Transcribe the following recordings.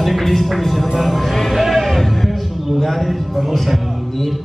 Paz de Cristo, mis hermanos. En sus lugares vamos a reunir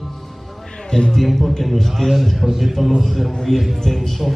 el tiempo que nos queda. Les prometo no ser muy extenso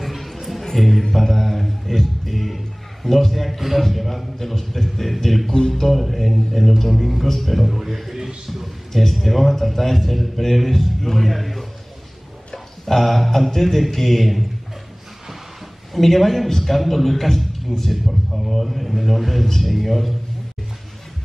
eh, para este, no sé a qué hora se del culto en, los domingos, pero este, vamos a tratar de ser breves. Y, uh, antes de que, mire, vaya buscando Lucas 15, por favor, en el nombre del Señor.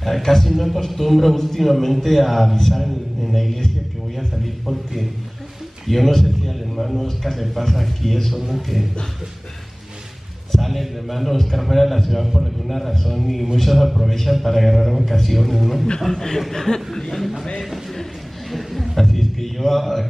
Uh, casi no acostumbro últimamente a avisar en, la iglesia que voy a salir porque yo no sé si al hermano Oscar le pasa aquí eso, ¿no? Que sale el hermano Oscar fuera de la ciudad por alguna razón y muchos aprovechan para agarrar vacaciones, ¿no? Así es que yo ah,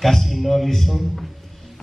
casi no aviso,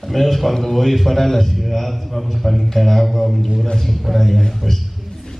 al menos cuando voy fuera de la ciudad, vamos para Nicaragua, Honduras o por allá, pues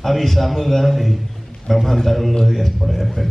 avisamos. Y vamos a andar unos días por allá, pero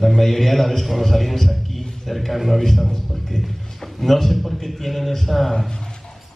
la mayoría de las veces cuando salimos aquí cerca no avisamos porque no sé por qué tienen esa,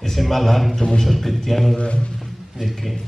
ese mal hábito muchos cristianos, de que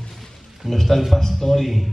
no está el pastor y,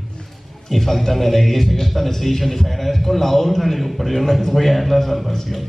y faltan a la iglesia. Yo hasta les he dicho, les agradezco la honra, le digo, pero yo no les voy a dar la salvación.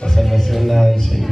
La salvación la del Señor.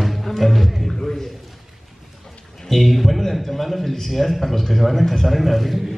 Y bueno, de antemano, felicidades para los que se van a casar en abril.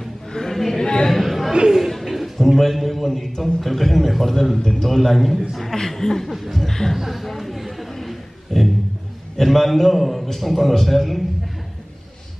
Un mes muy bonito, creo que es el mejor de, todo el año. Eh, hermano, gusto en conocerlo.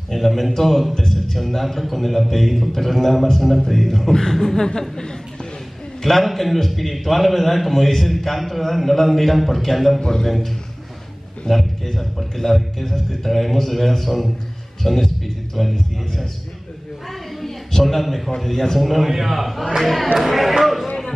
Eh, lamento decepcionarlo con el apellido, pero es nada más un apellido. claro que en lo espiritual, ¿verdad? Como dice el canto, ¿verdad? No las miran porque andan por dentro. Las riquezas, porque las riquezas que traemos de verdad son, son espirituales y esas son las mejores. Y a su nombre.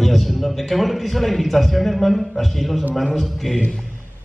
Y a su nombre. Qué bueno que hizo la invitación, hermano. Así los hermanos que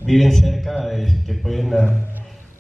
viven cerca este, pueden a,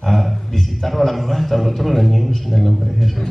a visitarlo a la mejor hasta nosotros venimos en el nombre de Jesús.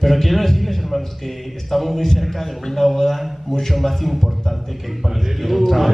Pero quiero decirles, hermanos, que estamos muy cerca de una boda mucho más importante que cualquier otra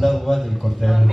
del Cordero.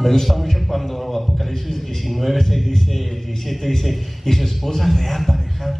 Me gusta mucho cuando Apocalipsis 19, 6 dice, 17 dice, y su esposa se ha aparejado.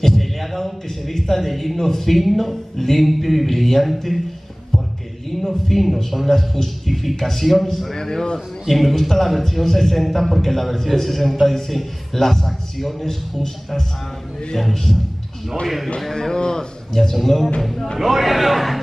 Y se le ha dado que se vista de lino fino, limpio y brillante lino fino son las justificaciones. Y me gusta la versión 60 porque la versión 60 dice las acciones justas de los santos. Gloria a Dios. Ya son nombre.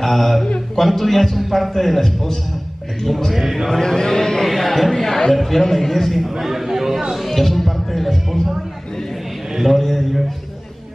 Ah, ¿Cuántos ya son parte de la esposa? Aquí en Me refiero a la iglesia. ¿Ya son parte de la esposa? Gloria a Dios.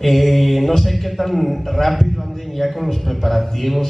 Eh, no sé qué tan rápido anden ya con los preparativos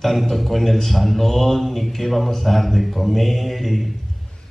tanto con el salón, ni qué vamos a dar de comer, y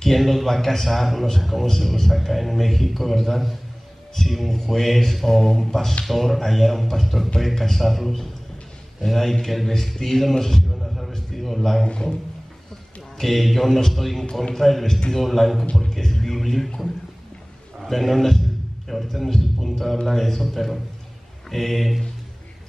quién los va a casar, no sé cómo se usa acá en México, ¿verdad? Si un juez o un pastor, allá un pastor puede casarlos, ¿verdad? Y que el vestido, no sé si van a usar vestido blanco, que yo no estoy en contra del vestido blanco porque es bíblico. Bueno, no es ahorita no es el punto de hablar de eso, pero eh,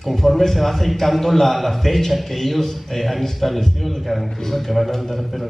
conforme se va acercando la, fecha que ellos eh, han establecido, les garantizo que van a andar, pero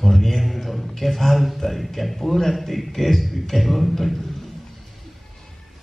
corriendo, qué falta, y que apúrate, y que esto, y que lo otro.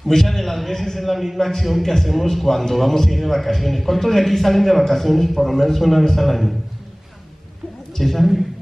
Muchas de las veces es la misma acción que hacemos cuando vamos a ir de vacaciones. ¿Cuántos de aquí salen de vacaciones por lo menos una vez al año? ¿Sí saben?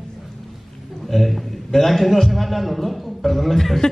Eh, ¿Verdad que no se van a lo loco? Perdón la expresión.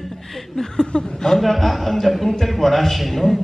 ¿A dónde, ah, dónde apunta el guarache, no?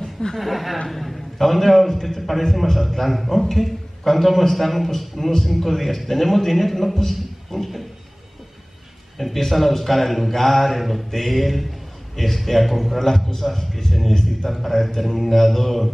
¿A dónde vamos? ¿Qué te parece Mazatlán? Ok. ¿Cuánto vamos a estar? Pues unos cinco días. ¿Tenemos dinero? No, pues. Empiezan a buscar el lugar, el hotel, este, a comprar las cosas que se necesitan para determinado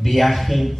viaje,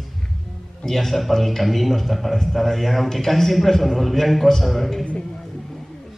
ya sea para el camino, hasta para estar allá, aunque casi siempre se nos olvidan cosas, ¿verdad?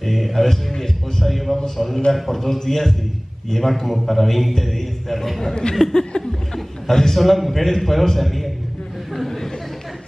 Eh, a veces mi esposa y yo vamos a un lugar por dos días y lleva como para 20 días de ropa. Así son las mujeres, pero se ríen.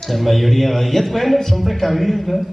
La mayoría, y es bueno, son precavidos, ¿verdad?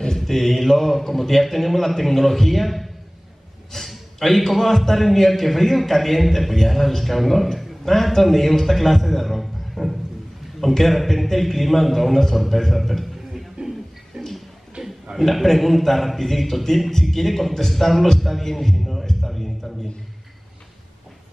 Este, y luego, como ya tenemos la tecnología, oye, ¿cómo va a estar el mío? ¿Qué frío caliente? Pues ya la buscamos, ¿no? Ah, entonces me llevo esta clase de ropa. Aunque de repente el clima nos da una sorpresa, pero... Una pregunta rapidito, si quiere contestarlo está bien y si no está bien también.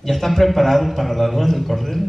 ¿Ya está preparado para las nuevas del Cordero?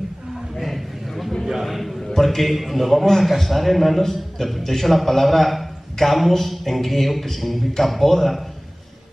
Porque nos vamos a casar, hermanos. De hecho, la palabra gamos en griego, que significa boda,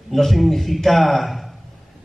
no significa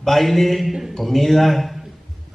baile, comida,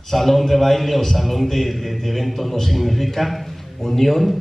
salón de baile o salón de, de, evento, no significa unión,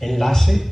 enlace.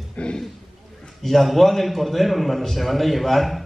Y la boda del Cordero, hermanos, se van a llevar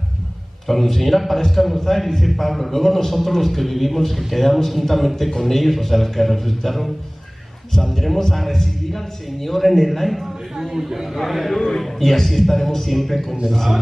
cuando el Señor aparezca en los aires, dice Pablo, luego nosotros los que vivimos, que quedamos juntamente con ellos, o sea, los que resucitaron, saldremos a recibir al Señor en el aire. Y así estaremos siempre con el Señor.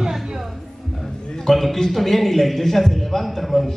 Cuando Cristo viene y la iglesia se levanta, hermanos,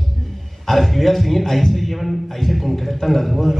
a recibir al Señor, ahí se llevan, ahí se concretan las bodas.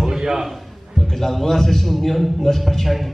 Porque las bodas es unión, no es pachanga.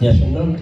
Y a su nombre.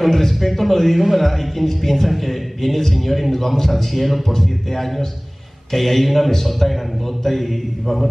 Con respeto lo digo, ¿verdad? Hay quienes piensan que viene el Señor y nos vamos al cielo por siete años, que ahí hay una mesota grandota y, vamos.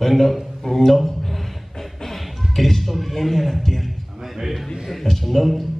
Bueno, no. Cristo viene a la tierra. A su nombre.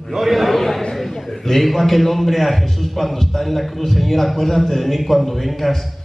Le dijo aquel hombre a Jesús cuando está en la cruz, Señor, acuérdate de mí cuando vengas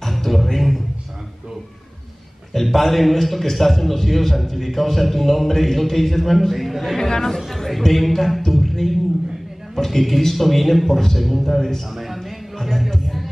a tu reino. El Padre nuestro que estás en los cielos, santificado sea tu nombre. ¿Y lo que dice, hermanos? Venga tu reino. Porque Cristo viene por segunda vez a la tierra.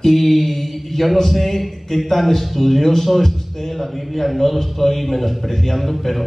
Y yo no sé qué tan estudioso es usted de la Biblia, no lo estoy menospreciando, pero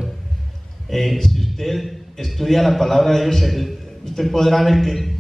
eh, si usted estudia la palabra de Dios, usted podrá ver que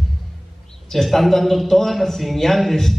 se están dando todas las señales,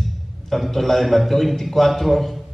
tanto la de Mateo 24,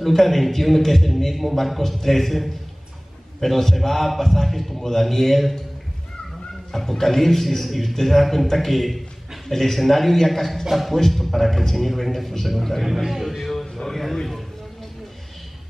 Lucas 21, que es el mismo, Marcos 13, pero se va a pasajes como Daniel, Apocalipsis, y usted se da cuenta que el escenario ya casi está puesto para que el Señor venga en su segunda venida.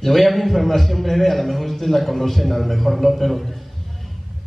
Le voy a dar una información breve, a lo mejor ustedes la conocen, a lo mejor no, pero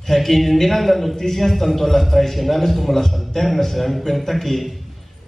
a quienes miran las noticias, tanto las tradicionales como las alternas, se dan cuenta que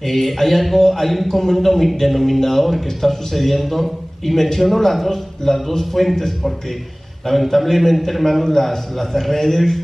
eh, hay algo, hay un común denominador que está sucediendo y menciono las dos, las dos fuentes porque lamentablemente, hermanos, las, las redes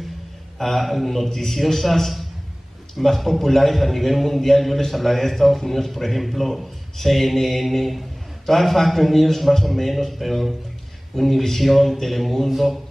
ah, noticiosas más populares a nivel mundial, yo les hablaré de Estados Unidos, por ejemplo, CNN, todas Fox News más o menos, pero Univision, Telemundo.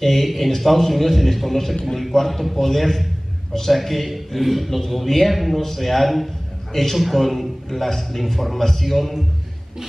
Eh, en Estados Unidos se les conoce como el cuarto poder, o sea que los gobiernos se han hecho con las, la información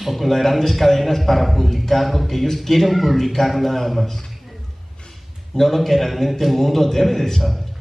o con las grandes cadenas para publicar lo que ellos quieren publicar nada más, no lo que realmente el mundo debe de saber.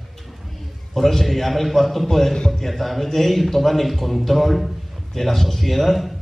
Por eso se llama el cuarto poder, porque a través de ellos toman el control de la sociedad.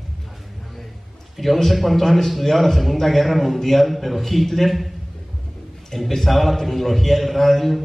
Yo no sé cuántos han estudiado la Segunda Guerra Mundial, pero Hitler empezaba la tecnología del radio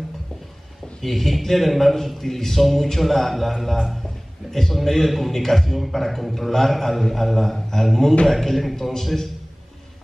y Hitler, hermanos, utilizó mucho la, la esos medios de comunicación para controlar al, mundo de aquel entonces.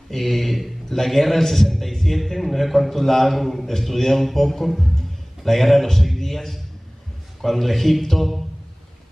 Eh, la guerra del 67, no sé cuántos la han estudiado un poco, la guerra de los seis días, cuando Egipto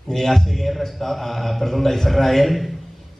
le hace guerra a, perdón, a Israel,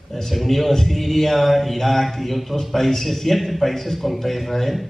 eh, se unió en Siria, Irak y otros países, siete países contra Israel.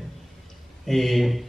Eh,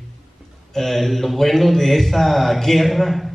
lo bueno de esa guerra,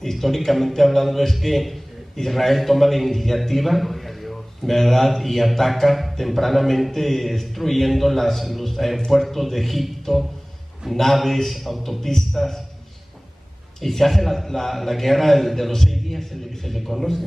históricamente hablando, es que Israel toma la iniciativa, ¿verdad? Y ataca tempranamente destruyendo las, los aeropuertos de Egipto, naves, autopistas, y se hace la, la, guerra de, los seis días, se le, se le conoce.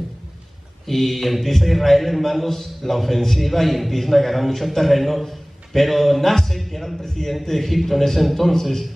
Y empieza Israel, hermanos, la ofensiva y empiezan a ganar mucho terreno, pero Nasser, que era el presidente de Egipto en ese entonces,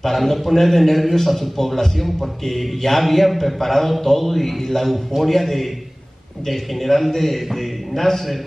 para no poner de nervios a su población, porque ya habían preparado todo y, la euforia de, del general de, de Nasser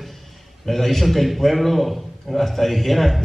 ¿verdad? hizo que el pueblo hasta dijera,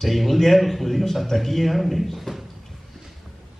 se llevó el día de los judíos, hasta aquí llegaron ellos.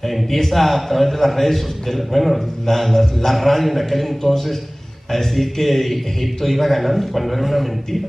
Empieza a través de las redes, de, bueno, la, la, la radio en aquel entonces a decir que Egipto iba ganando cuando era una mentira.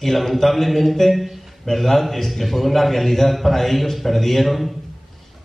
Y lamentablemente ¿verdad? Este, fue una realidad para ellos, perdieron.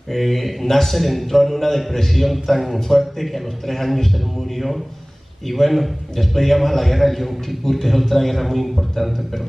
Eh, Nasser entró en una depresión tan fuerte que a los tres años él murió. Y bueno, después llegamos a la guerra de Yom Kippur, que es otra guerra muy importante, pero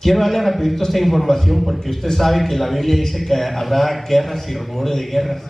quiero darle rapidito esta información porque usted sabe que la Biblia dice que habrá guerras y rumores de guerras.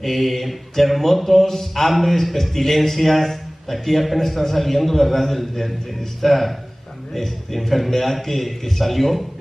eh, terremotos, hambres, pestilencias, aquí apenas están saliendo, ¿verdad?, de, esta este, enfermedad que, salió.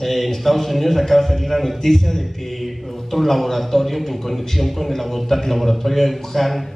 Eh, en Estados Unidos acaba de salir la noticia de que otro laboratorio en conexión con el laboratorio de Wuhan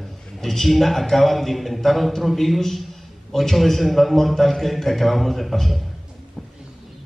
de China acaban de inventar otro virus ocho veces más mortal que el que acabamos de pasar.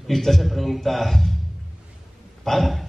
Y usted se pregunta, ¿para?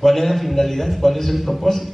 ¿Cuál es la finalidad? ¿Cuál es el propósito?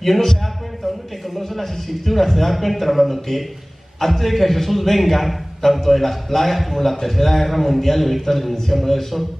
Y uno se da cuenta, uno que conoce las escrituras, se da cuenta, hermano, que antes de que Jesús venga, tanto de las plagas como la tercera guerra mundial, y ahorita les menciono eso,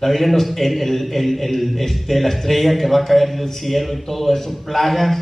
la Biblia nos, el, este, la estrella que va a caer del cielo y todo eso, plagas,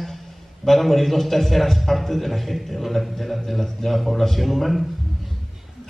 van a morir dos terceras partes de la gente, de la, población humana.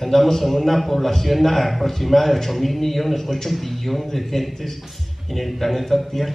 Andamos en una población aproximada de 8 mil millones, 8 billones de gentes en el planeta Tierra.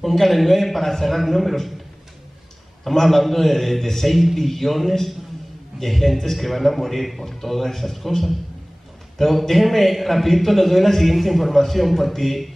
Póngale 9 para cerrar números. Estamos hablando de, de 6 billones de gentes que van a morir por todas esas cosas. Pero déjenme rapidito les doy la siguiente información porque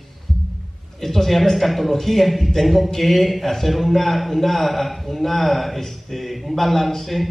esto se llama escatología y tengo que hacer una, una, una, este, un balance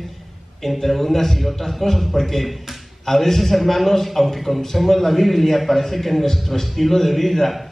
entre unas y otras cosas porque a veces hermanos, aunque conocemos la Biblia, parece que nuestro estilo de vida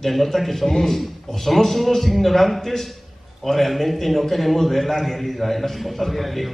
denota que somos o somos unos ignorantes o realmente no queremos ver la realidad de las cosas. Porque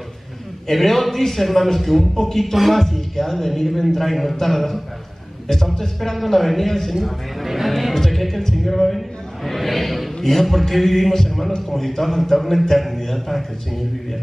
Hebreos dice, hermanos, que un poquito más y el que ha de venir vendrá y no tarda. ¿Está esperando la venida del Señor? ¿Usted cree que el Señor va a venir? ¿Y por qué vivimos, hermanos, como si estaba faltando una eternidad para que el Señor viviera?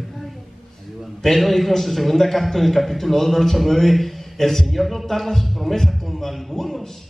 Pedro dijo en su segunda carta, en el capítulo 2, verso 9, el Señor no tarda su promesa como algunos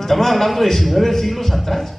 Estamos hablando de 19 siglos atrás,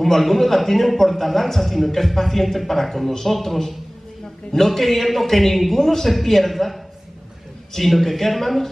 como algunos la tienen por tardanza, sino que es paciente para con nosotros, no queriendo que ninguno se pierda, sino que, ¿qué hermanos?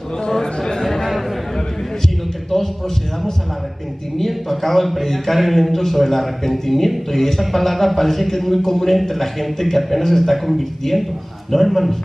Sino que todos procedamos al arrepentimiento. Acabo de predicar el evento sobre el arrepentimiento y esa palabra parece que es muy común entre la gente que apenas se está convirtiendo. No, hermanos,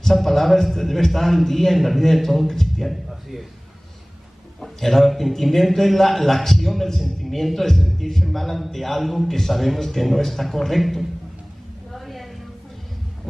esa palabra debe estar al día en la vida de todo cristiano. El arrepentimiento es la, acción, el sentimiento de sentirse mal ante algo que sabemos que no está correcto.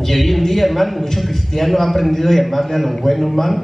Y hoy en día, hermano, muchos cristianos han aprendido a llamarle a lo bueno malo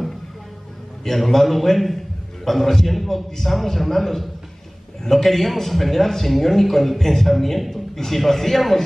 y a lo malo bueno. Cuando recién nos bautizamos, hermanos, no queríamos ofender al Señor ni con el pensamiento. Y si lo hacíamos,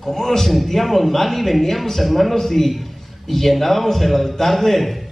¿cómo nos sentíamos mal? Y veníamos, hermanos, y, y llenábamos el altar de...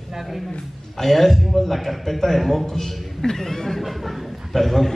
Allá decimos la carpeta de mocos. Perdón.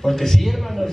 Porque sí, hermanos,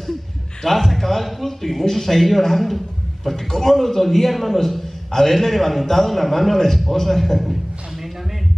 ya se acaba el culto y muchos ahí llorando. Porque cómo nos dolía, hermanos, haberle levantado la mano a la esposa. Amén, amén.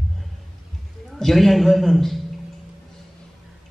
Y hoy ya no, hermanos.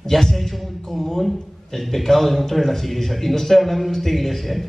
Ya se ha hecho muy común el pecado dentro de las iglesias. Y no estoy hablando de esta iglesia, ¿eh?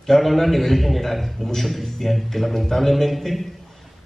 estoy hablando a nivel general, de muchos cristianos, que lamentablemente,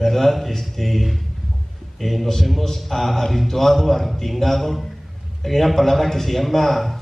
¿verdad? Este, eh, nos hemos habituado, artinado. Hay una palabra que se llama,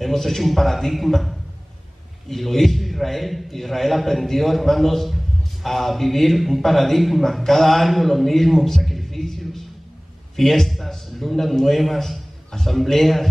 hemos hecho un paradigma y lo hizo Israel. Israel aprendió, hermanos, a vivir un paradigma. Cada año lo mismo, sacrificios, fiestas, lunas nuevas, asambleas.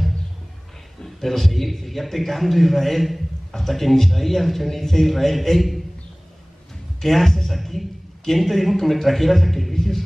Pero seguía, seguía pecando Israel hasta que en Isaías le dice a Israel, hey, ¿qué haces aquí? ¿Quién te dijo que me trajera sacrificios?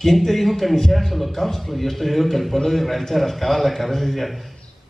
¿Quién te dijo que me hicieras holocausto? Y yo estoy digo que el pueblo de Israel se rascaba la cabeza y decía,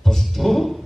pues tú.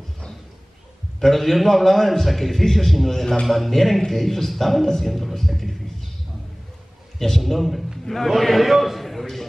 Pero Dios no hablaba del sacrificio, sino de la manera en que ellos estaban haciendo los sacrificios. Y a su nombre. Gloria a Dios.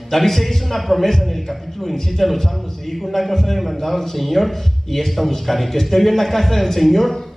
David se hizo una promesa en el capítulo 27 de los Salmos. Se dijo una cosa demandada al Señor y esta buscaré. Que esté yo en la casa del Señor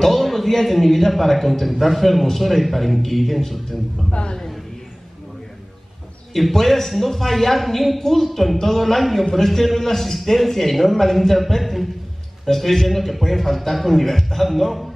todos los días de mi vida para contemplar su hermosura y para inquirir en su templo. Y puedes no fallar ni un culto en todo el año, pero este no es la asistencia y no me malinterpreten. No estoy diciendo que pueden faltar con libertad, no.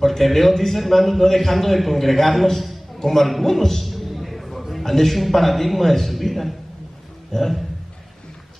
Porque Leo dice, hermanos, no dejando de congregarnos como algunos. Han hecho un paradigma de su vida.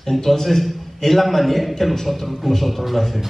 Entonces, es la manera que nosotros, nosotros lo hacemos.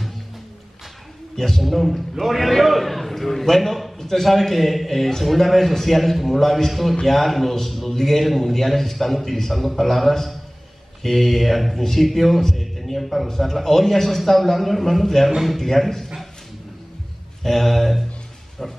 Y a su nombre. Gloria a Dios. Bueno, usted sabe que eh, según las redes sociales, como lo ha visto, ya los, líderes mundiales están utilizando palabras que al principio se tenían para usarla. Hoy ya se está hablando, hermanos, de armas nucleares. Eh,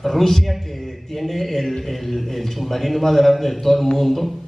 Rusia, que tiene el, el, submarino más grande de todo el mundo,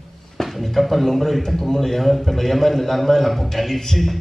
se me escapa el nombre ahorita, ¿cómo le llaman? Pero lo llaman el arma del apocalipsis.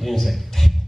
Fíjense,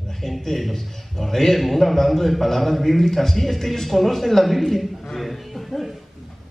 la gente, los, los reyes del mundo hablando de palabras bíblicas, sí, es que ellos conocen la Biblia.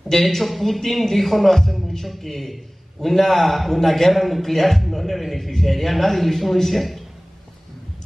De hecho, Putin dijo no hace mucho que una, una guerra nuclear no le beneficiaría a nadie, y eso no es cierto.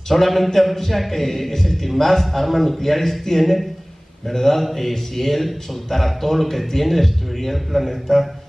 Solamente Rusia, que es el que más armas nucleares tiene, ¿verdad? Eh, si él soltara todo lo que tiene, destruiría el planeta,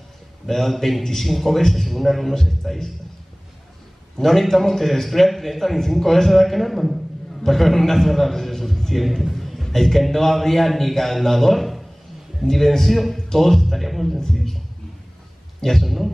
¿verdad? 25 veces, según algunos estadistas. No necesitamos que se destruya el planeta 25 veces, ¿verdad que no, hermano? Porque una sola vez es suficiente. Es que no habría ni ganador ni vencido, todos estaríamos vencidos. Y eso no.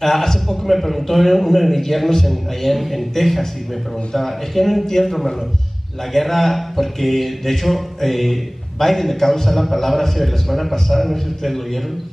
Ah, hace poco me preguntó uno de mis yernos en, allá en, Texas y me preguntaba, es que no entiendo, hermano, la guerra, porque de hecho eh, Biden acaba de usar la palabra hace la semana pasada, no sé si ustedes lo vieron,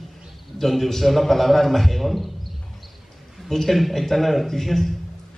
donde usó la palabra Armagedón. Busquen, ahí están las noticias.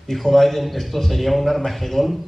Dijo Biden, esto sería un Armagedón.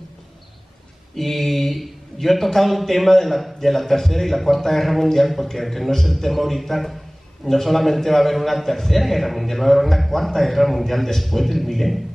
Y yo he tocado el tema de la, de la tercera y la cuarta guerra mundial, porque aunque no es el tema ahorita, no solamente va a haber una tercera guerra mundial, va a haber una cuarta guerra mundial después del milenio.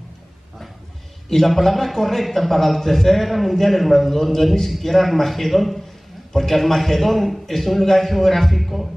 Y la palabra correcta para la tercera guerra mundial, hermano, no, es ni siquiera Armagedón, porque Armagedón es un lugar geográfico.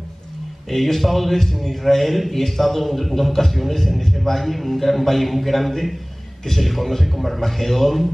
Eh, yo he estado en Israel y he estado en dos ocasiones en ese valle, un, gran, valle muy grande que se le conoce como Armagedón.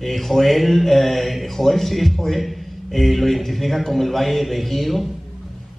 Eh, Joel, eh, Joel, sí es Joel, lo identifica como el valle de Megiddo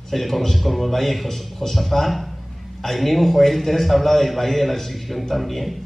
se le conoce como el Valle de Josafat. Ahí mismo Joel 3 habla del Valle de la Decisión también.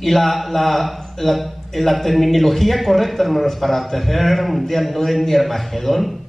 Y la, la, la, terminología correcta, hermanos, para la Tercera Guerra Mundial no es ni Armagedón,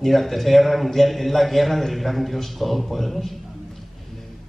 ni la Tercera Guerra Mundial, es la guerra del gran Dios Todopoderoso.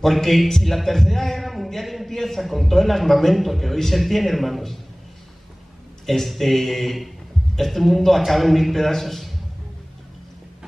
Porque si la Tercera Guerra Mundial empieza con todo el armamento que hoy se tiene, hermanos, este, este mundo acaba en mil pedazos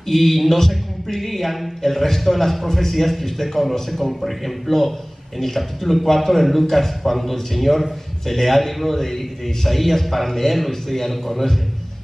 y no se cumplirían el resto de las profecías que usted conoce, como por ejemplo en el capítulo 4 de Lucas, cuando el Señor se lea el libro de, Isaías para leerlo, usted ya lo conoce,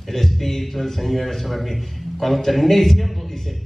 el Espíritu del Señor es sobre mí. Cuando termine diciendo, dice,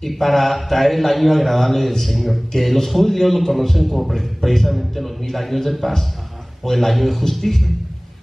y para traer el año agradable del Señor, que los judíos lo conocen como precisamente los mil años de paz o el año de justicia,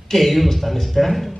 que ellos lo están esperando.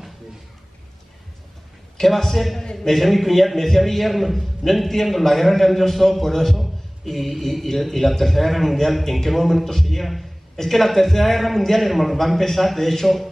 ¿Qué va a hacer? Me decía mi cuñado, me decía mi yerno, no entiendo, la guerra que Dios todo por eso y, y, la tercera guerra mundial, ¿en qué momento se llega? Es que la tercera guerra mundial, hermano, va a empezar, de hecho,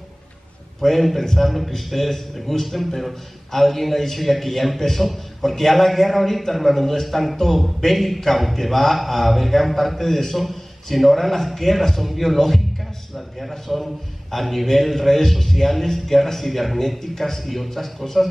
pueden pensar lo que ustedes gusten, pero alguien ha dicho ya que ya empezó, porque ya la guerra ahorita, hermano, no es tanto bélica, aunque va a haber gran parte de eso, sino ahora las guerras son biológicas, las guerras son a nivel redes sociales, guerras cibernéticas y otras cosas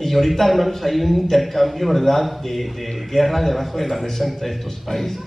y ahorita, hermanos, hay un intercambio, ¿verdad?, de, guerra debajo de la mesa entre estos países.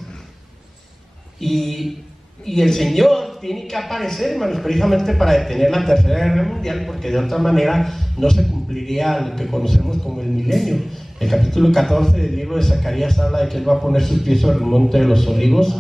Y, y, el Señor tiene que aparecer, hermanos, precisamente para detener la Tercera Guerra Mundial, porque de otra manera no se cumpliría lo que conocemos como el milenio. El capítulo 14 del libro de Zacarías habla de que Él va a poner sus pies sobre el monte de los olivos.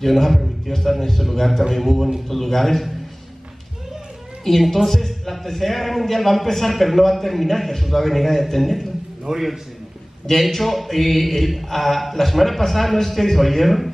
Dios nos ha permitido estar en este lugar, también muy bonitos lugares y entonces la tercera guerra mundial va a empezar, pero no va a terminar. Jesús va a venir a detenerla. De hecho, eh, la semana pasada, no sé si ustedes oyeron,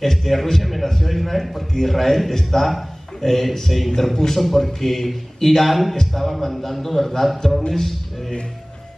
este, Rusia amenazó a Israel porque Israel está, eh, se interpuso porque Irán estaba mandando, ¿verdad?, drones, eh,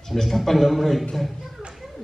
se me escapa el nombre ahorita,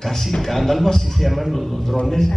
casi algo así se llaman los, drones.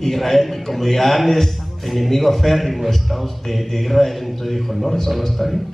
Israel, y como Irán es enemigo férrimo de, Estados, de, de Israel, entonces dijo, no, eso no está bien.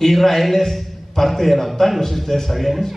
Israel es parte de la OTAN, no sé si ustedes sabían eso.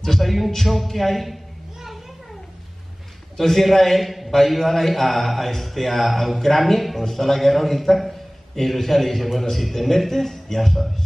Entonces hay un choque ahí. Entonces Israel va a ayudar a, este, a, Ucrania, cuando está la guerra ahorita, y Rusia le dice, bueno, si te metes, ya sabes.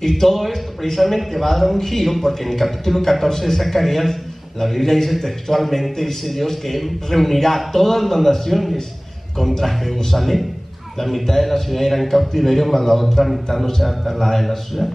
Y todo esto precisamente va a dar un giro, porque en el capítulo 14 de Zacarías, la Biblia dice textualmente, dice Dios que reunirá a todas las naciones contra Jerusalén la mitad de la ciudad irá en cautiverio, más la otra mitad no se la de la ciudad.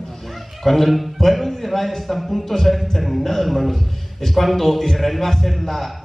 Cuando el pueblo de Israel está a punto de ser exterminado, hermanos, es cuando Israel va a ser la,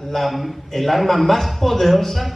el arma más poderosa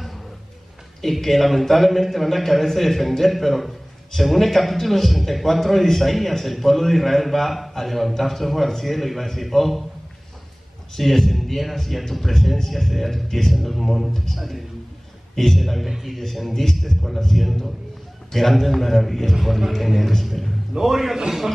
y que lamentablemente van a quererse defender, pero según el capítulo 64 de Isaías, el pueblo de Israel va a levantar su ojo al cielo y va a decir, oh, si descendieras y a tu presencia se en los montes. Y, se la, y descendiste con haciendo grandes maravillas por lo que en él espera. Gloria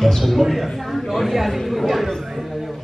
a su Gloria. Gloria,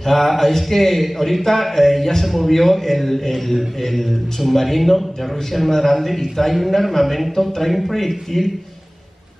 Ah, es que ahorita eh, ya se movió el, el, el, submarino de Rusia más grande y trae un armamento, trae un proyectil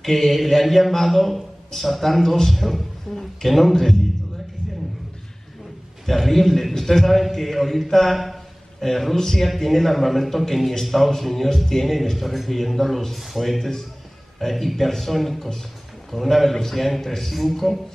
que le han llamado Satán 2. Qué nombrecito. Terrible. Ustedes saben que ahorita eh, Rusia tiene el armamento que ni Estados Unidos tiene, me estoy refiriendo a los cohetes eh, hipersónicos, con una velocidad entre 5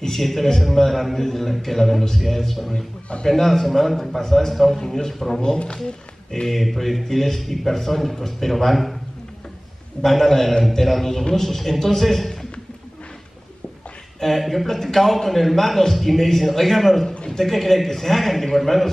y siete veces más grande que la velocidad del sonido. Apenas la semana pasada Estados Unidos probó eh, proyectiles hipersónicos, pero van, van a la delantera los rusos. Entonces, eh, yo he platicado con hermanos y me dicen, oiga hermanos, ¿usted qué cree que se hagan? Digo, hermanos,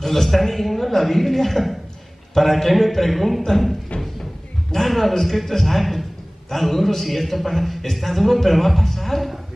pues lo están leyendo en la Biblia. ¿Para qué me preguntan? No, no, es que esto está duro, si esto pasa, está duro, pero va a pasar.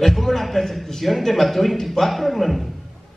Es como la persecución de Mateo 24, hermano.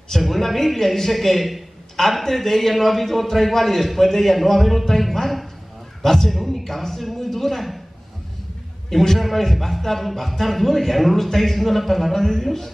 Según la Biblia dice que antes de ella no ha habido otra igual y después de ella no va a haber otra igual. Va a ser única, va a ser muy dura. Y muchos hermanos dicen, va a estar, va a estar dura, ya no lo está diciendo la palabra de Dios.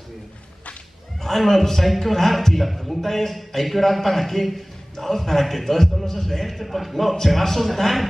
No, hermano, pues hay que orar. Y la pregunta es, ¿hay que orar para qué? No, para que todo esto no se suelte. No, se va a soltar.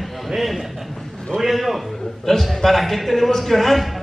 Gloria a Dios. Entonces, ¿para qué tenemos que orar?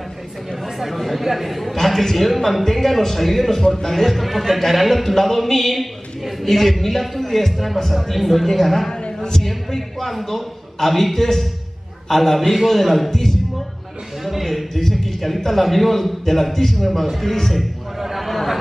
Para que el Señor mantenga, nos ayude, nos fortalezca, porque caerán a tu lado mil y diez mil a tu diestra, mas a ti no llegará. Siempre y cuando habites al abrigo del Altísimo. dice que habita al abrigo del Altísimo, hermanos. ¿Qué dice?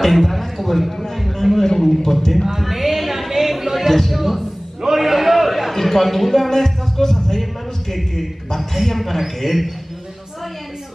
Tendrá la cobertura, hermano, del Omnipotente. Amén, amén, gloria a Dios. Gloria a Dios. Y cuando uno habla de estas cosas, hay hermanos que, que batallan para que Él.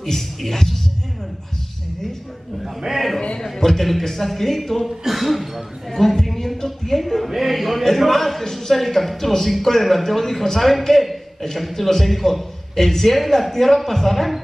Y, va a suceder, va a suceder. Amén. Porque lo que está escrito, cumplimiento tiene. Es más, Jesús en el capítulo 5 de Mateo dijo, ¿saben qué? El capítulo 6 dijo, el cielo y la tierra pasarán.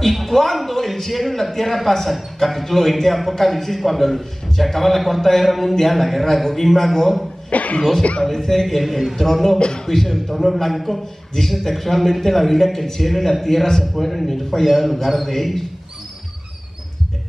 Y cuando el cielo y la tierra pasan, capítulo 20 de Apocalipsis, cuando se acaba la cuarta guerra mundial, la guerra de Gog y Magog, y luego se establece el, trono, el juicio del trono blanco, dice textualmente la Biblia que el cielo y la tierra se fueron y no fue hallado el lugar de ellos.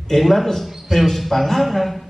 Hermanos, pero su palabra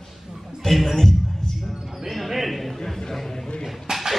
permanece para siempre.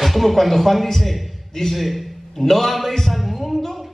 Es como cuando Juan dice, dice, no améis al mundo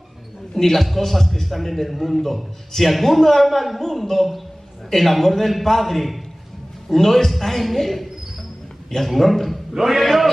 ni las cosas que están en el mundo. Si alguno ama al mundo, el amor del Padre no está en él y a su nombre.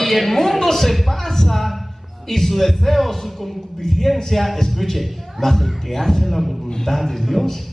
Y el mundo se pasa y su deseo, su concupiscencia, escuche, mas el que hace la voluntad de Dios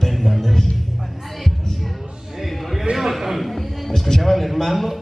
permanece. ¿Me escuchaban, hermano?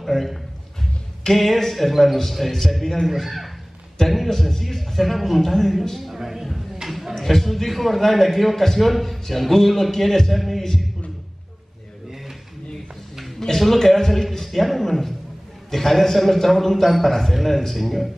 ¿Qué es, hermanos, eh, servir a Dios? Términos sencillos, hacer la voluntad de Dios. Jesús dijo, ¿verdad? En aquella ocasión, si alguno quiere ser mi discípulo. Eso es lo que debe hacer el cristiano, hermanos. Dejar de hacer nuestra voluntad para hacerla del Señor.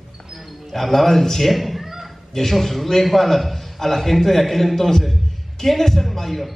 Hablaba del cielo. Y eso Jesús le dijo a la, a la gente de aquel entonces, ¿quién es el mayor?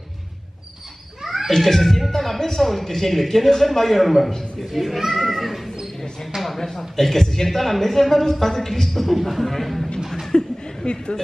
¿El que se sienta a la mesa o el que sirve? ¿Quién es el mayor, hermanos? El que se sienta a la mesa, hermanos, paz de Cristo.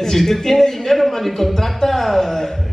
si usted tiene dinero, hermano, y contrata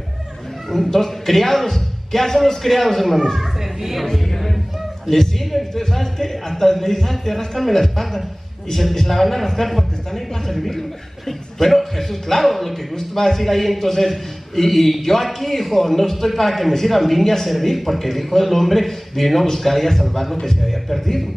dos criados, ¿qué hacen los criados, hermanos? Le sirven, ustedes saben que hasta le dicen, te rascame la espalda. Y se, la van a rascar porque están ahí para servir. Bueno, Jesús, claro, lo que Jesús va a decir ahí entonces, y, yo aquí, hijo, no estoy para que me sirvan, vine a servir, porque el Hijo del Hombre vino a buscar y a salvar lo que se había perdido.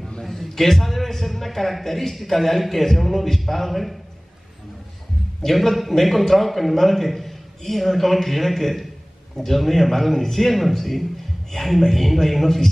Que esa debe ser una característica de alguien que sea un obispado, ¿eh? Yo me he encontrado con hermanos que, y hermano, ¿cómo quisiera que Dios me llamara a mis hermanos? ¿sí? Ya me imagino ahí en una oficina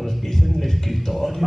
con los pies en el escritorio.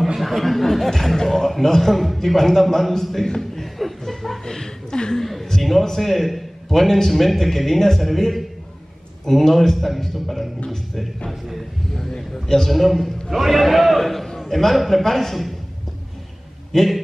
no, digo, anda mal usted. Si no se pone en su mente que vine a servir, no está listo para el ministerio. Y a su nombre. Hermano, prepárese.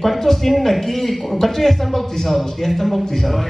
¿Cuántos tienen aquí? ¿Cuántos ya están bautizados? ¿Ya están bautizados?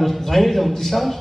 ¿Los años de bautizados?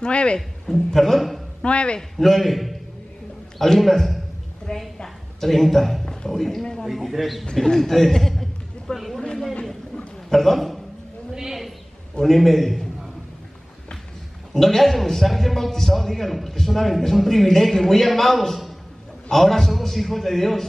Nueve. ¿Perdón? Nueve. Nueve. ¿Alguien más? Treinta. Treinta. Veintitrés. Veintitrés. ¿Perdón? Uno y medio. No le hacen mensaje bautizado, díganlo, porque es, una, es un privilegio, muy amados. Ahora somos hijos de Dios.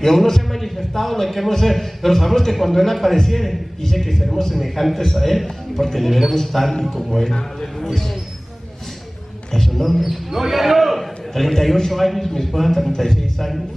Y aún no se ha manifestado lo que hemos hacer, pero sabemos que cuando Él apareciere, dice que seremos semejantes a Él, porque deberemos tal y como Él es. Es su nombre. 38 años, mi esposa 36 años.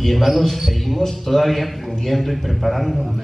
Y hermanos, seguimos todavía aprendiendo y preparándonos.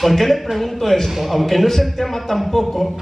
¿Por qué le pregunto esto? Aunque no es el tema tampoco,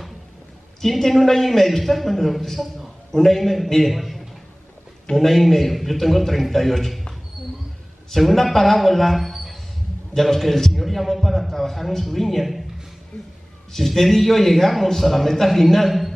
¿quién tiene un año y medio? ¿Usted, hermano, Un año y medio. Mire, un año y medio. Yo tengo 38. Según la parábola de los que el Señor llamó para trabajar en su viña, si usted y yo llegamos a la meta final,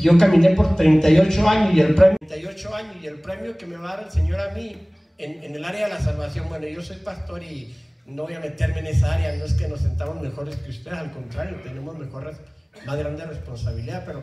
yo caminé por 38 años y el premio, 38 años y el premio que me va a dar el Señor a mí en, en el área de la salvación, bueno, yo soy pastor y no voy a meterme en esa área, no es que nos sentamos mejores que ustedes, al contrario, tenemos mejor, más grande responsabilidad, pero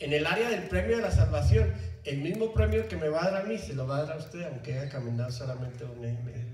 en el área del premio de la salvación, el mismo premio que me va a dar a mí se lo va a dar a usted, aunque haya caminado solamente un año y medio.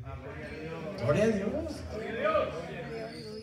Gloria a Dios.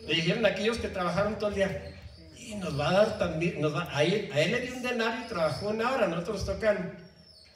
Le dijeron a aquellos que trabajaron todo el día, y nos va a dar también, nos va, a, él, a él le dio un denario y trabajó una hora, nosotros tocan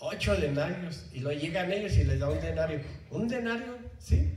ocho denarios, y lo llegan ellos y les da un denario. ¿Un denario? Sí.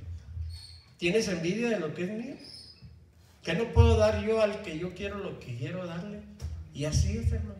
¿Tienes envidia de lo que es mío? ¿Qué no puedo dar yo al que yo quiero lo que quiero darle? Y así es, hermano.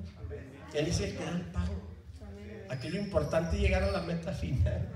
Él dice que da el pago. Aquí lo importante es llegar a la meta final.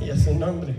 Y a su nombre.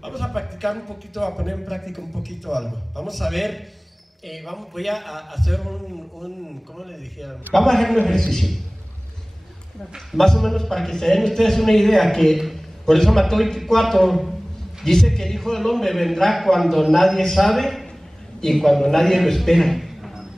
Vamos a practicar un poquito, a poner en práctica un poquito algo. Vamos a ver, eh, vamos, voy a, hacer un, un, ¿cómo les dijeron? Vamos a hacer un ejercicio. Más o menos para que se den ustedes una idea que, por eso Mateo 24 dice que el Hijo del Hombre vendrá cuando nadie sabe y cuando nadie lo espera.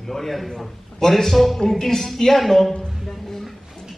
Gloria a Dios. Por eso un cristiano,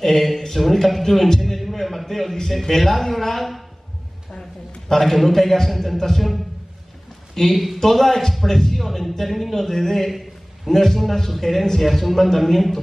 eh, según el capítulo 26 del libro de Mateo, dice, velad y orad para que no caigas en tentación. Y toda expresión en términos de de no es una sugerencia, es un mandamiento.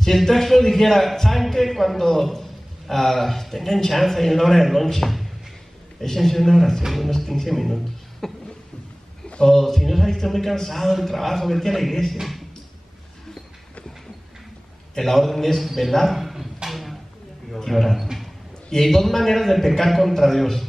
Si el texto dijera, ¿saben que cuando uh, tengan chance en la hora del lunch, échense una oración de unos 15 minutos? O si no saliste muy cansado del trabajo, vete a la iglesia la orden es velar y orar. Y hay dos maneras de pecar contra Dios,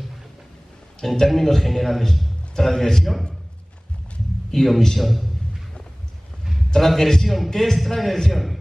en términos generales, transgresión y omisión. Transgresión, ¿qué es transgresión?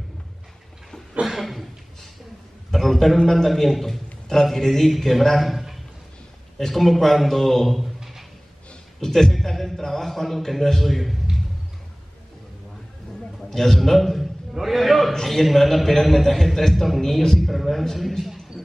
Romper un mandamiento, transgredir, quebrar. Es como cuando usted se está en el trabajo algo que no es suyo. Ya su nombre. Gloria a Dios. Ay, hermano, apenas me traje tres tornillos, sí, pero no eran suyos.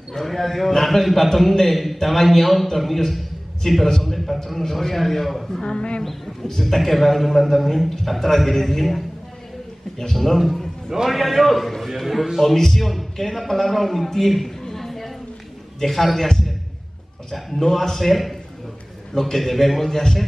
Gloria a Dios. Pero el patrón de, está bañado en tornillos. Sí, pero son del patrón. Gloria a Dios. Amén. Usted está quebrando un mandamiento, está transgrediendo. Ya su nombre. Gloria a Dios. Omisión. ¿Qué es la palabra omitir? Dejar de hacer. O sea, no hacer lo que debemos de hacer.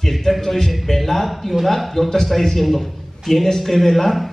Si el texto dice velad y orad, yo te está diciendo, tienes que velar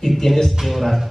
y tienes que orar.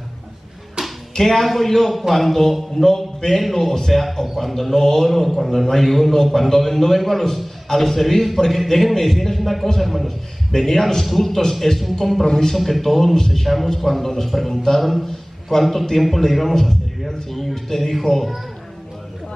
¿Qué hago yo cuando no velo, o sea, o cuando no oro, o cuando no ayuno, o cuando no vengo a los, a los servicios? Porque déjenme decirles una cosa, hermanos. Venir a los cultos es un compromiso que todos nos echamos cuando nos preguntaron cuánto tiempo le íbamos a servir al Señor. Y usted dijo...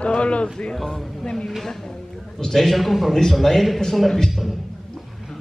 Todos los días de mi vida. Usted echó el compromiso, nadie le puso una pistola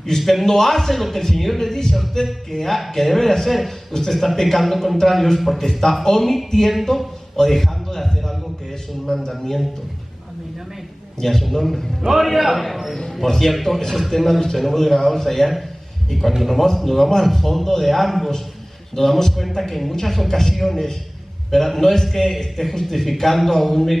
y usted no hace lo que el Señor le dice a usted que, que debe de hacer, usted está pecando contra Dios porque está omitiendo o dejando de hacer algo que es un mandamiento. Amén, amén. Y a su nombre. ¡Gloria! Por cierto, esos temas los tenemos grabados allá y cuando nos vamos, nos vamos al fondo de ambos, nos damos cuenta que en muchas ocasiones, ¿verdad? no es que esté justificando a uno y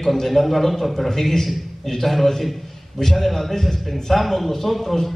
condenando al otro, pero fíjese, y usted se lo voy a decir, muchas de las veces pensamos nosotros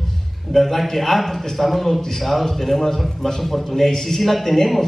¿verdad? Que, ah, porque estamos bautizados, tenemos más, más oportunidad. Y sí, sí la tenemos,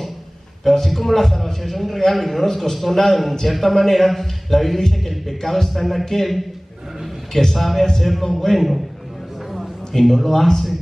Pero así como la salvación es un regalo y no nos costó nada en cierta manera, la Biblia dice que el pecado está en aquel que sabe hacer lo bueno y no lo hace.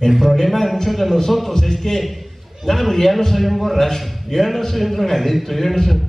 El problema de muchos de nosotros es que, nada, yo ya no soy un borracho, yo ya no soy un drogadicto, yo ya no soy...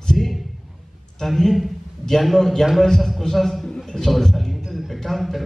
Sí, está bien, ya no, ya no esas cosas sobresalientes de pecado, pero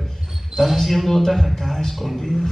estás haciendo otras acá escondidas.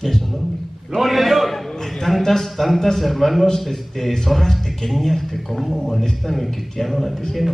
Y eso no. Gloria a Dios. Hay tantas, tantas hermanos, este, zorras pequeñas que como molestan al cristiano, la cristiana.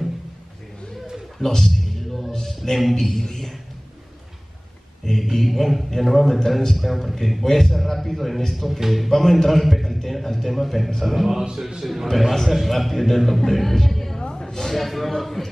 Los celos, la envidia. Eh, y bueno, ya no voy a meter en ese tema porque voy a ser rápido en esto que vamos a entrar al, te, al tema apenas, ¿sabes? Pero va a ser rápido en el nombre de Jesús.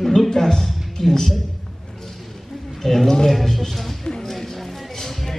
Lucas 15, en el nombre de Jesús.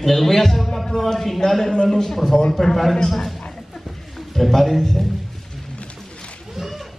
Les voy a hacer una prueba final, hermanos. Por favor, prepárense. Prepárense.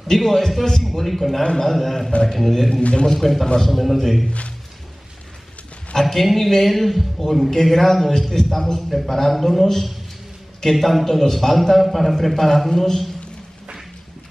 Digo, esto es simbólico nada más, ¿verdad? para que nos demos cuenta más o menos de a qué nivel o en qué grado este estamos preparándonos, qué tanto nos falta para prepararnos,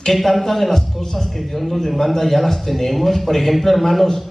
qué tantas de las cosas que Dios nos demanda ya las tenemos. Por ejemplo, hermanos,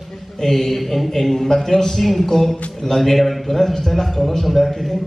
eh, en, Mateo 5, las bienaventuranzas, ustedes las conocen, ¿verdad que sí?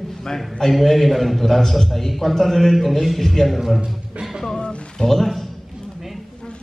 Hay nueve bienaventuranzas ahí. ¿Cuántas debe tener el cristiano, hermano? Todas.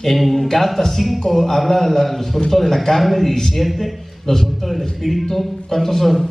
En Gálatas 5 habla de los frutos de la carne, 17. Los frutos del Espíritu, ¿cuántos son?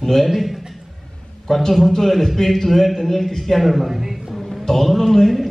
Nueve. ¿Cuántos frutos del Espíritu debe tener el cristiano, hermano? Todos los nueve.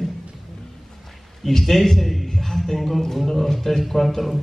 Y usted dice, ah, tengo uno, dos, tres, cuatro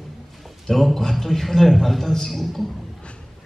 tengo cuatro, hijos, me faltan cinco.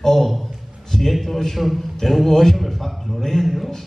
O siete, ocho, tengo ocho, me falta. Gloria a Dios.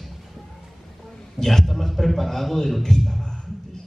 Ya está más preparado de lo que estaba antes.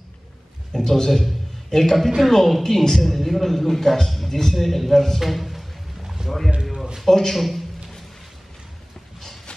Entonces, el capítulo 15 del libro de Lucas dice el verso 8.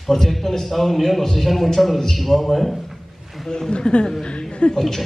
Por cierto, en Estados Unidos nos echan mucho a los de Chihuahua, ¿eh? 8.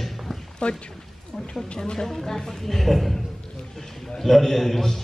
8. 880. Gloria a Dios.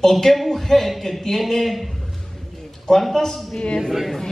¿O qué mujer que tiene ¿Cuántas? Diez.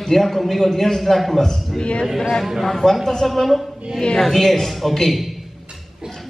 Diga conmigo, diez dracmas. Diez dracmas. ¿Cuántas, hermano? Diez. Diez, ok.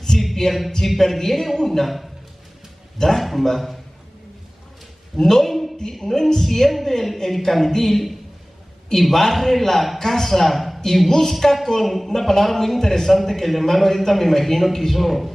Si, si perdiere una dracma, no, no enciende el, el, candil y barre la casa y busca con una palabra muy interesante que el hermano ahorita me imagino que hizo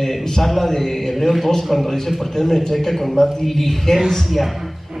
eh, usarla de Hebreo 2 cuando dice, porque me checa con más diligencia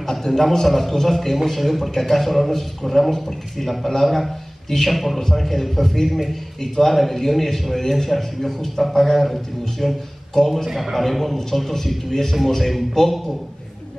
atendamos a las cosas que hemos oído, porque acaso no nos escurramos, porque si la palabra dicha por los ángeles fue firme y toda rebelión y desobediencia recibió justa paga de retribución, ¿cómo escaparemos nosotros si tuviésemos en poco?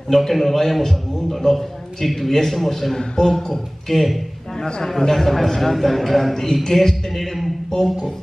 No que nos vayamos al mundo, no, si tuviésemos en poco, ¿qué? Una salvación tan grande. ¿Y qué es tener en poco?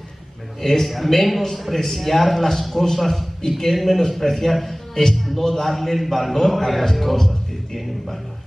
Es menospreciar las cosas. ¿Y qué es menospreciar? Es no darle el valor a las cosas que tienen valor.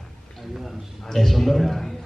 Eso no.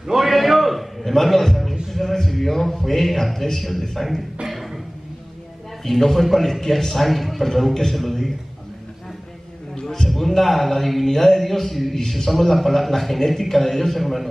Gloria a Dios. Hermano, la salvación que se recibió fue a precio de sangre. Y no fue cualquier sangre, perdón que se lo diga. Según la, divinidad de Dios, y, si usamos la, la genética de Dios, hermano,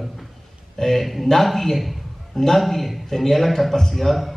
eh, nadie, nadie tenía la capacidad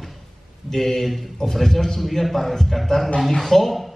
de ofrecer su vida para rescatarnos. Dijo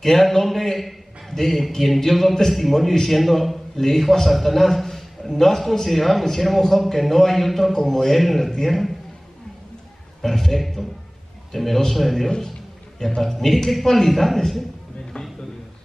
que era el hombre de quien Dios dio testimonio diciendo, le dijo a Satanás, ¿no has considerado, mi siervo Job, que no hay otro como él en la tierra? Perfecto, temeroso de Dios. Y aparte, mire qué cualidades, ¿eh?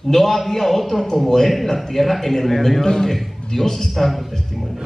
No había otro como él en la tierra en el momento en que Dios está dando testimonio.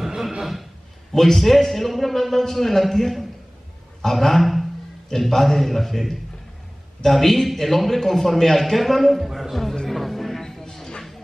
Moisés, el hombre más manso de la tierra. Abraham, el padre de la fe. David, el hombre conforme al que hermano.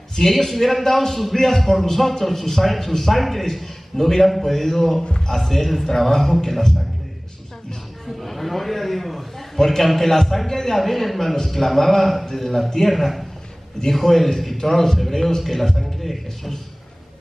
Si ellos hubieran dado sus vidas por nosotros, sus, sus sangres, no hubieran podido hacer el trabajo que la sangre de Jesús hizo. Porque aunque la sangre de Abel, hermanos, clamaba desde la tierra, dijo el escritor a los hebreos que la sangre de Jesús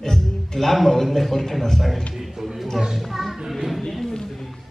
es, clama o es mejor que la sangre.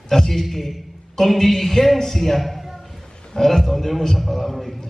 Así es que con diligencia. A ver hasta dónde vemos esa palabra ahorita.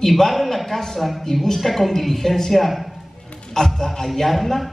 Y va a la casa y busca con diligencia hasta hallarla.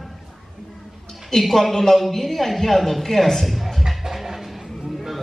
Y cuando la hubiere hallado, ¿qué hace?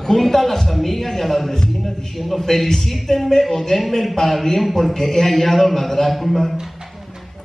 junta a las amigas y a las vecinas diciendo, felicítenme o denme el bien porque he hallado la dracma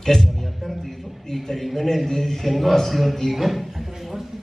que se había perdido. Y termina el día diciendo, así os digo,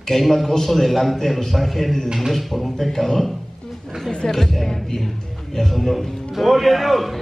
que hay más gozo delante de los ángeles de Dios por un pecador que se arrepiente. Y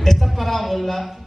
Esta parábola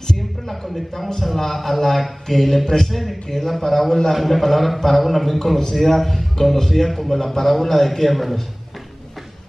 siempre la conectamos a la, a la, que le precede, que es la parábola, una palabra, parábola muy conocida, conocida como la parábola de qué, hermanos?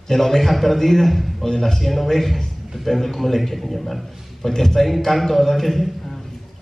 De la oveja perdida o de las cien ovejas, depende de cómo le quieren llamar. Porque está en canto, ¿verdad que sí?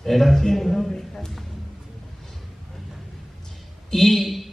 Eran cien ovejas. Y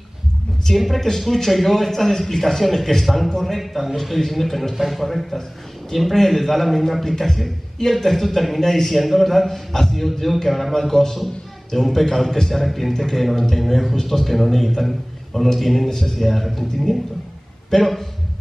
siempre que escucho yo estas explicaciones que están correctas, no estoy diciendo que no están correctas, siempre se les da la misma aplicación. Y el texto termina diciendo, ¿verdad? Así os digo que habrá más gozo de un pecador que se arrepiente que de 99 justos que no necesitan o no tienen necesidad de arrepentimiento. Pero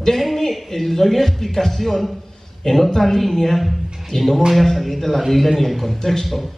déjenme, eh, les doy una explicación en otra línea y no voy a salir de la Biblia ni del contexto.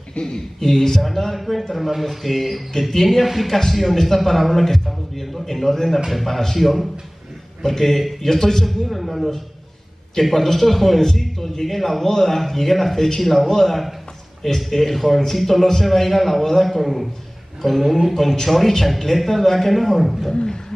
Y se van a dar cuenta, hermanos, que, que tiene aplicación esta parábola que estamos viendo en orden a preparación, porque yo estoy seguro, hermanos, que cuando estos jovencitos llegue la boda, llegue la fecha y la boda, este, el jovencito no se va a ir a la boda con, con, un, con chor y chancletas, ¿verdad que no?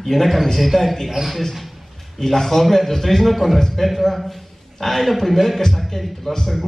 Y una camiseta de tirantes. Y la joven, lo estoy diciendo con respeto, ¿verdad? Ay, lo primero que saque el closet,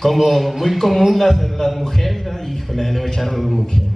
como muy común las, las mujeres, ¿verdad? Híjole, le voy a echar a las mujeres.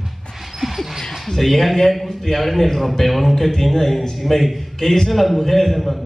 Se llega el día de culto y abren el rompeón que tiene ahí encima. Y, ¿Qué dicen las mujeres, hermano?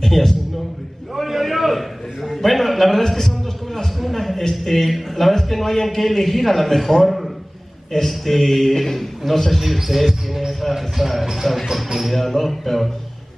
Ella su nombre. Bueno, la verdad es que son dos cosas. Una, este, la verdad es que no hayan que elegir, a lo mejor, este, no sé si ustedes tienen esa, esa, oportunidad o no, pero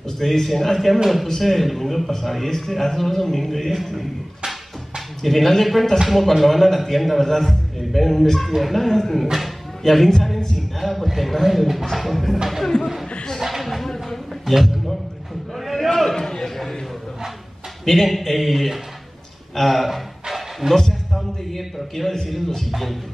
ustedes dicen, ah, ya me lo puse el domingo pasado y este, hace dos domingos y este. Y al final de cuentas, como cuando van a la tienda, ¿verdad? Eh, ven un vestido, nada, y al fin salen sin nada porque nadie le gustó. Ya no. Miren, eh, uh, no sé hasta dónde ir, pero quiero decirles lo siguiente.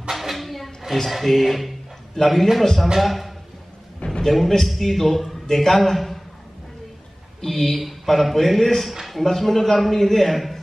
Este, la Biblia nos habla de un vestido de gala. Y para poderles más o menos dar una idea,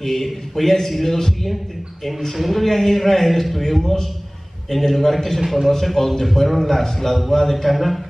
eh, voy a decirles lo siguiente. En mi segundo viaje a Israel estuvimos en el lugar que se conoce donde fueron las, las bodas de Cana.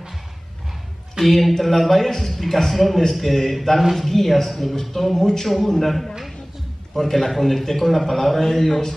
Y entre las varias explicaciones que dan los guías, me gustó mucho una, porque la conecté con la palabra de Dios,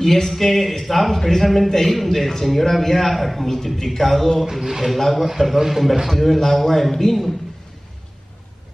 y es que estábamos precisamente ahí donde el Señor había multiplicado el agua, perdón, convertido el agua en vino.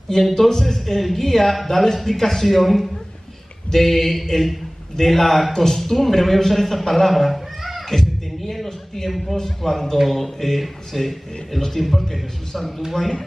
Y entonces el guía da la explicación de, el, de la costumbre, voy a usar esta palabra, que se tenía en los tiempos cuando, eh, eh, en los tiempos que Jesús anduvo ahí.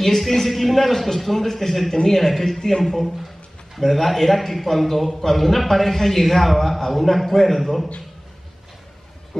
Y es que dice que una de las costumbres que se tenía en aquel tiempo, ¿verdad? Era que cuando, cuando una pareja llegaba a un acuerdo,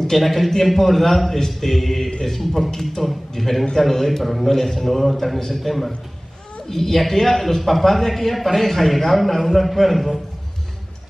que en aquel tiempo, ¿verdad? Este, es un poquito diferente a lo de hoy, pero no le hace, no voy a entrar en ese tema. Y, y los papás de aquella pareja llegaban a un acuerdo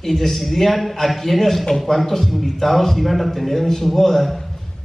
y decidían a quiénes o cuántos invitados iban a tener en su boda,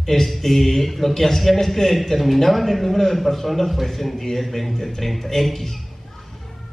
este, lo que hacían es que determinaban el número de personas, fuesen 10, 20, 30, X.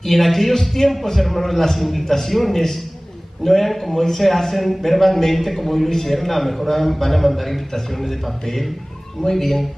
Y en aquellos tiempos, hermanos, las invitaciones no eran como hoy se hacen verbalmente, como hoy lo hicieron, a lo mejor van a mandar invitaciones de papel, muy bien.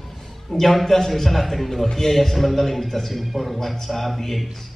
Ya ahorita se usa la tecnología, ya se manda la invitación por WhatsApp y X.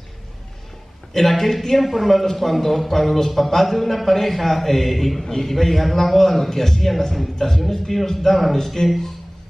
En aquel tiempo, hermanos, cuando, cuando los papás de una pareja eh, iba a llegar la boda, lo que hacían, las invitaciones que ellos daban es que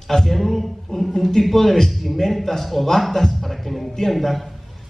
hacían un, tipo de vestimentas o batas, para que me entienda,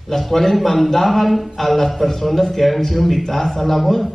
las cuales mandaban a las personas que habían sido invitadas a la boda.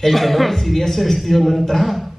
El que no recibía ese vestido no entraba.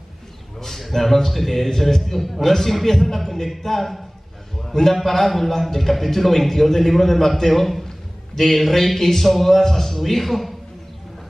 Nada más que tenía ese vestido. Una vez empiezan a conectar una parábola del capítulo 22 del libro de Mateo, del rey que hizo bodas a su hijo.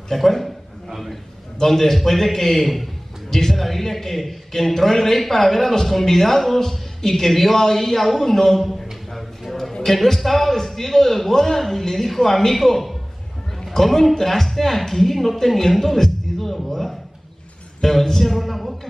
¿De acuerdo? Donde después de que, dice la Biblia, que, que entró el rey para ver a los convidados y que vio ahí a uno que no estaba vestido de boda y le dijo, amigo, ¿cómo entraste aquí no teniendo vestido de boda? Pero él cerró la boca.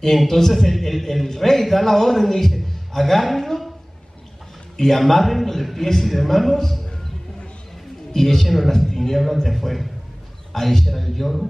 Y entonces el, rey da la orden y dice, agárrenlo y amárrenlo de pies y de manos y échenlo en las tinieblas de afuera. Ahí será el lloro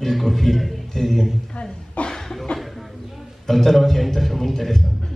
y el cofil de Dios. Ahorita lo voy a muy interesante.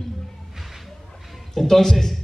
Entonces,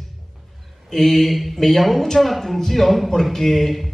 eh, me llamó mucho la atención porque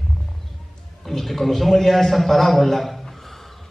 los que conocemos ya esa parábola,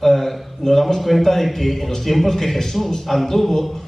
eh, nos damos cuenta de que en los tiempos que Jesús anduvo,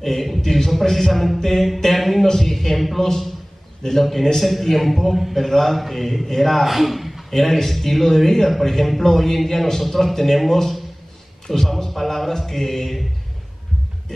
eh, utilizó precisamente términos y ejemplos de lo que en ese tiempo, ¿verdad?, era, era el estilo de vida. Por ejemplo, hoy en día nosotros tenemos, usamos palabras que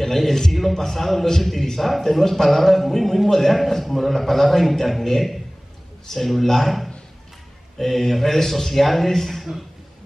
el, siglo pasado no se utilizaba, tenemos palabras muy, muy modernas, como la palabra internet, celular, eh, redes sociales,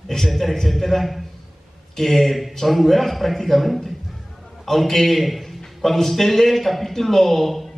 etcétera, etcétera, que son nuevas prácticamente. Aunque cuando usted lee el capítulo,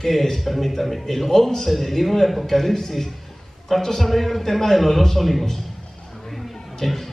¿qué es? Permítame, el 11 del libro de Apocalipsis, ¿cuántos han el tema de los dos olivos?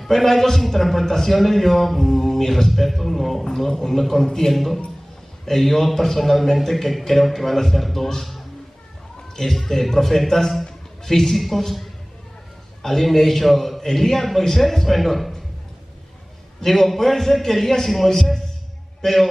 Bueno, hay dos interpretaciones, yo, mm, mi respeto, no, no, no contiendo. Eh, yo personalmente que creo que van a ser dos este, profetas físicos Alguien me ha dicho, Elías, Moisés, bueno, digo, puede ser que Elías y Moisés, pero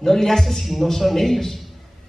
no le hace si no son ellos.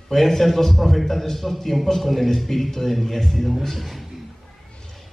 Pueden ser dos profetas de estos tiempos con el espíritu de Elías y de Moisés.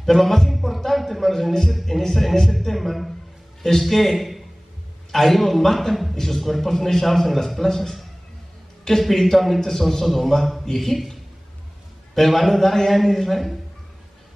Pero lo más importante, hermanos, en ese, en ese, en ese tema es que ahí los matan y sus cuerpos son echados en las plazas, que espiritualmente son Sodoma y Egipto. Pero van a dar allá en Israel.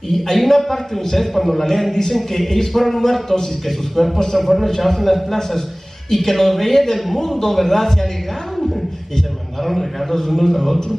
Y hay una parte de ustedes cuando la lean dicen que ellos fueron muertos y que sus cuerpos se fueron echados en las plazas y que los reyes del mundo, ¿verdad? Se alegraron y se mandaron regalos unos a otros.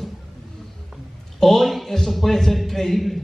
Hoy eso puede ser creíble.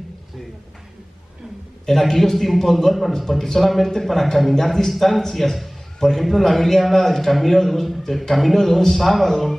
En aquellos tiempos no, hermanos, porque solamente para caminar distancias, por ejemplo, la Biblia habla del camino del camino de un sábado,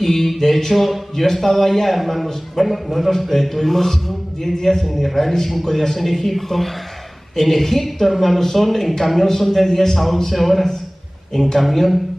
y de hecho, yo he estado allá, hermanos. Bueno, nosotros eh, tuvimos 10 días en Israel y 5 días en Egipto. En Egipto, hermanos, son, en camión son de 10 a 11 horas. En camión.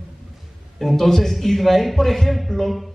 Entonces, Israel, por ejemplo,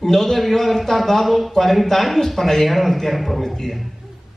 no debió haber tardado 40 años para llegar a la tierra prometida.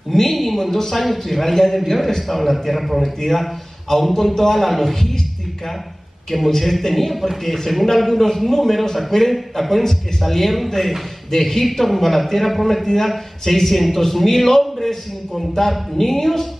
Mínimo en dos años Israel ya debió haber estado en la tierra prometida, aún con toda la logística que Moisés tenía, porque según algunos números, acuérdense, que salieron de, Egipto como a la tierra prometida 600 mil hombres sin contar niños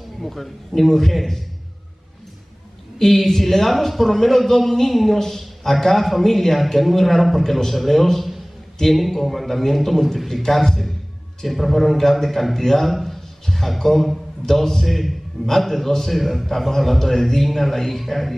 ni mujeres. Y si le damos por lo menos dos niños a cada familia, que es muy raro porque los hebreos tienen como mandamiento multiplicarse, siempre fueron grande cantidad, Jacob 12, más de 12, estamos hablando de Dina, la hija,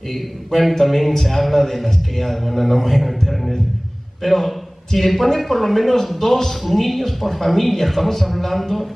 y bueno, también se habla de las criadas, bueno, no voy a en eso. Pero si le ponen por lo menos dos niños por familia, estamos hablando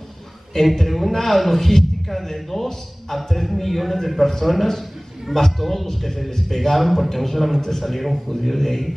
entre una logística de 2 a 3 millones de personas, más todos los que se les pegaron, porque no solamente salieron judíos de ahí,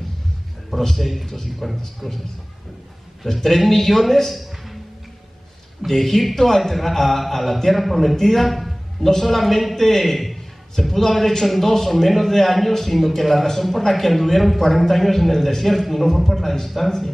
prosélitos y cuantas cosas. Entonces, 3 millones de Egipto a, la tierra prometida, no solamente se pudo haber hecho en dos o menos de años, sino que la razón por la que anduvieron 40 años en el desierto no fue por la distancia.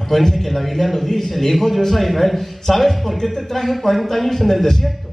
Acuérdense que la Biblia lo dice, le dijo Dios a Israel, ¿sabes por qué te traje 40 años en el desierto?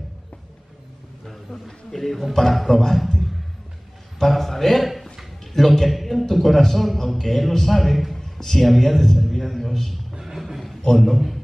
para probarte, para saber lo que hay en tu corazón, aunque Él lo sabe, si habías de servir a Dios o no.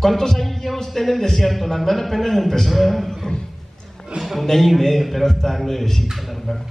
¿Cuántos años lleva usted en el desierto? La hermana apenas empezó, ¿verdad? un año y medio, pero está nuevecita la verdad.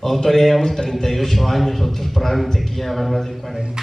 Otros ya llevamos 38 años, otros probablemente aquí ya van más de 40.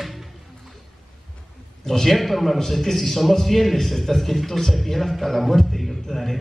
Lo cierto, hermanos, es que si somos fieles, está escrito, se fiel hasta la muerte y yo te daré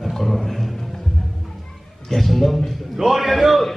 la corona. Y a su nombre. ¡Gloria a Dios!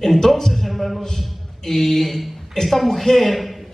Entonces, hermanos, y esta mujer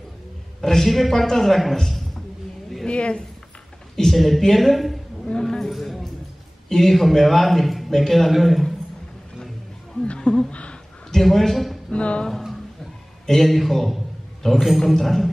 recibe cuántas dracmas? Diez. ¿Y se le pierden? Y dijo, me vale, me queda nueve. ¿Dijo eso? No. Ella dijo, tengo que encontrarlo.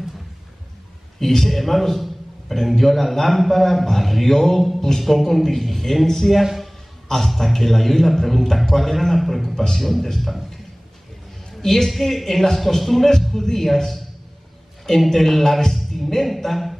Y dice, hermanos, prendió la lámpara, barrió, buscó con diligencia hasta que la y la pregunta, ¿cuál era la preocupación de esta mujer? Y es que en las costumbres judías, entre la vestimenta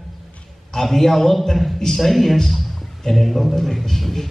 había otra Isaías en el nombre de Jesús.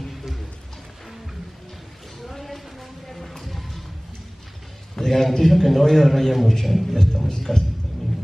Le garantizo que no voy a durar ya mucho, ¿eh? ya estamos casi terminando.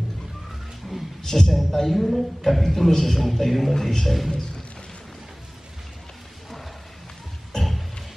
61, capítulo 61 de Isaías.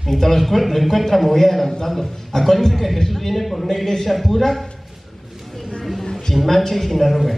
Mientras lo, lo encuentra, me voy adelantando. Acuérdense que Jesús viene por una iglesia pura, sin mancha y sin arruga.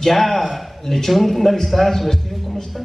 Ya le echó una vistada a su vestido, ¿cómo está?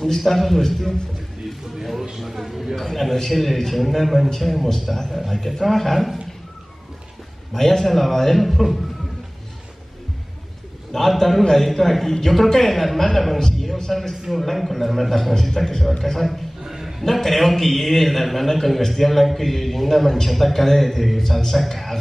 Un vistazo a su vestido. La noche le echó una mancha de mostaza. Hay que trabajar. Váyase al lavadero. No, está arrugadito aquí. Yo creo que la hermana, a usar vestido blanco, la hermana, la jovencita que se va a casar, no creo que llegue la hermana con vestido blanco y una manchota acá de, salsa acá,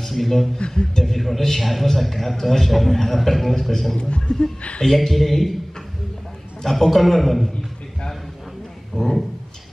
de frijoles charros acá, toda chorreada, perdón la expresión. Ella quiere ir. ¿A poco no, hermano? ¿Mm?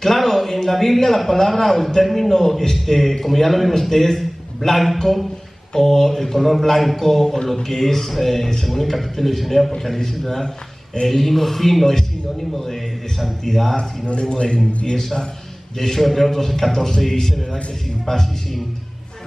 Claro, en la Biblia la palabra o el término, este, como ya lo ven ustedes, blanco, o el color blanco o lo que es, eh, según el capítulo 19 de Apocalipsis, ¿verdad? El lino fino es sinónimo de, santidad, sinónimo de limpieza. De hecho, Hebreos 12, 14 dice ¿verdad? que sin paz y sin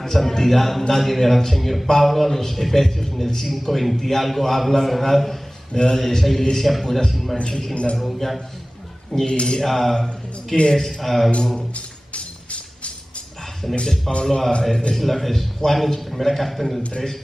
santidad nadie verá al Señor. Pablo a los Efesios en el 5, 20 algo habla ¿verdad? ¿verdad? de esa iglesia pura, sin mancha y sin arruga. Y uh, que es... Um, también que es Pablo, es, es, Juan en su primera carta en el 3,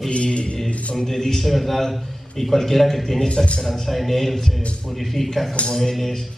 y, donde dice, ¿verdad? Y cualquiera que tiene esta esperanza en Él se purifica como Él es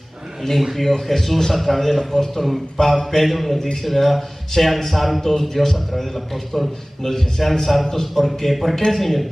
limpio. Jesús a través del apóstol Pedro nos dice, ¿verdad? Sean santos. Dios a través del apóstol nos dice, sean santos. ¿Por qué? ¿Por qué, Señor?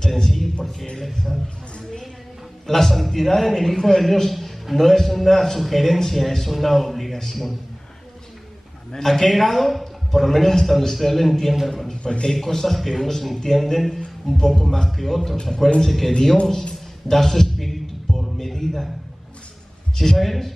Sencillo, porque Él es santo. La santidad en el Hijo de Dios no es una sugerencia, es una obligación. ¿A qué grado? Por lo menos hasta donde ustedes lo entiendan, hermanos, porque hay cosas que unos entienden un poco más que otros. Acuérdense que Dios da su espíritu por medida. ¿Sí saben eso?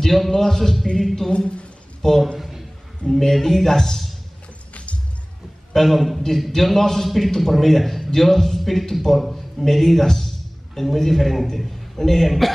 Dios no da su espíritu por medidas. Perdón, Dios no da su espíritu por medida, Dios da su espíritu por medidas. Es muy diferente. Un ejemplo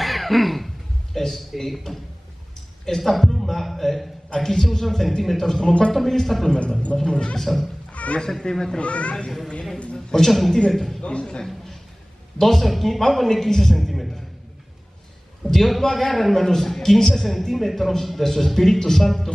es eh, esta pluma, eh, aquí se usan centímetros. ¿Cómo cuánto mide esta pluma? Más o menos sabe. 10 centímetros. 8 centímetros. 12, vamos a poner 15 centímetros. Dios lo agarra, hermanos, 15 centímetros de su Espíritu Santo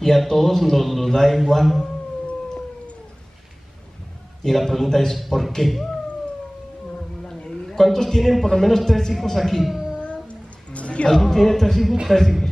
y a todos nos lo da igual. Y la pregunta es, ¿por qué? ¿Cuántos tienen por lo menos tres hijos aquí? ¿Alguien tiene tres hijos? Tres hijos.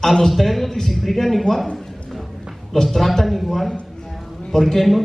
A los tres los disciplinan igual, los tratan igual. ¿Por qué no?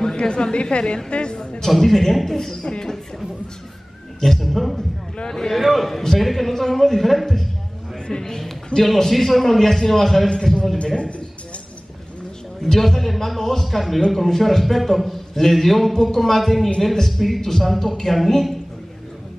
Porque son diferentes. Son diferentes. ¿Y eso no? ¿Usted cree que no somos diferentes? Dios nos hizo, hermano, y así no va a saber que somos diferentes. Dios al hermano Oscar, lo digo con mucho respeto, le dio un poco más de nivel de Espíritu Santo que a mí,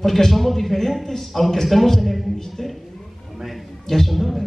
porque somos diferentes, aunque estemos en el ministerio y a su nombre.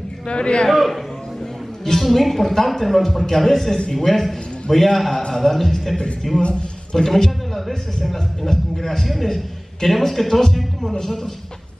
Y eso es muy importante, hermanos, porque a veces, y voy a, darles este aperitivo, porque muchas de las veces en las, congregaciones queremos que todos sean como nosotros.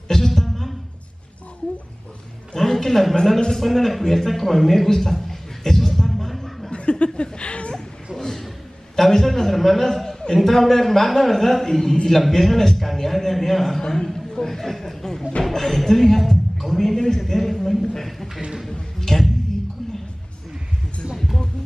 Eso está mal. Ay, que la hermana no se pone la cubierta como a mí me gusta. Eso está mal. A veces las hermanas, entra una hermana, ¿verdad? Y, y, la empiezan a escanear de arriba abajo. Entonces, fíjate, ¿Cómo viene vestida la hermana?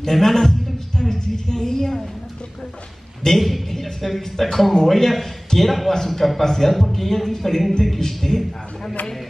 Hermana sí le gusta vestirse a ella. Deje que ella se vista como ella quiera o a su capacidad porque ella es diferente que usted.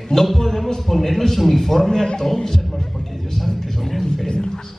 No podemos ponernos uniforme a todos, hermanos, porque Dios sabe que somos diferentes.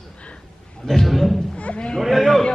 ¿Eso no?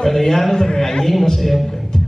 Pero ya los regañé y no se dieron cuenta.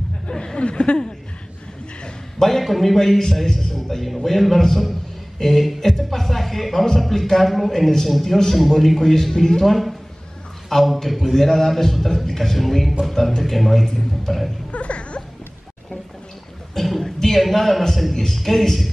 Vaya conmigo ahí, Isaías 61. Voy al verso eh, este pasaje vamos a aplicarlo en el sentido simbólico y espiritual, aunque pudiera darles otra explicación muy importante que no hay tiempo para ello. 10, nada más el 10. ¿Qué dice?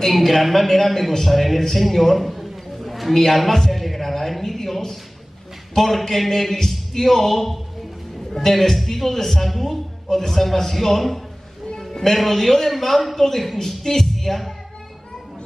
En gran manera me gozaré en el Señor, mi alma se alegrará en mi Dios, porque me vistió de vestido de salud o de salvación, me rodeó de manto de justicia,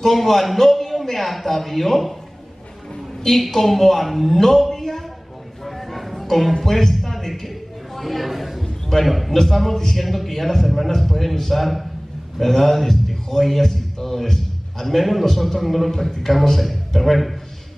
como a novio me atavió y como a novia compuesta de qué? Bueno, no estamos diciendo que ya las hermanas pueden usar, ¿verdad? Este, joyas y todo eso. Al menos nosotros no lo practicamos, ahí. pero bueno,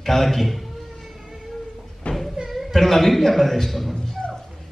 cada quien. Pero la Biblia habla de esto, hermanos.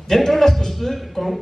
Dentro de las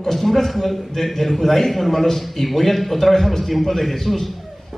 costumbres del judaísmo, hermanos, y voy otra vez a los tiempos de Jesús,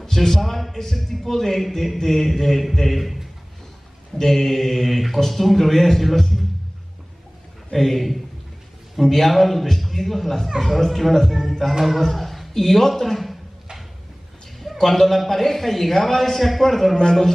se usaban ese tipo de, costumbre, voy a decirlo así. Eh, enviaban los vestidos a las personas que iban a hacer aguas y otra. Cuando la pareja llegaba a ese acuerdo, hermanos,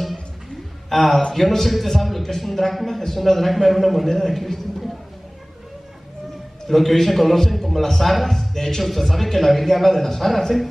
ah, yo no sé si usted sabe lo que es un dracma, es una dracma, era una moneda de Cristo. Lo que hoy se conocen como las arras, de hecho, usted sabe que la Biblia habla de las arras, ¿eh?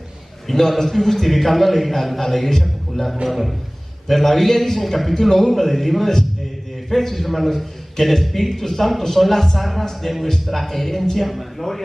Y no, no estoy justificando a la, iglesia popular, no, no. Pero la Biblia dice en el capítulo 1 del libro de, de Efesios, hermanos, que el Espíritu Santo son las arras de nuestra herencia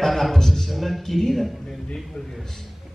para la posesión adquirida.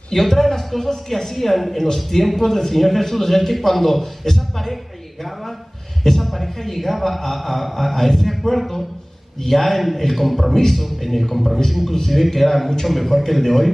Y otra de las cosas que hacían en los tiempos del Señor Jesús es que cuando esa pareja llegaba, esa pareja llegaba a, ese acuerdo, ya en el compromiso, en el compromiso inclusive que era mucho mejor que el de hoy,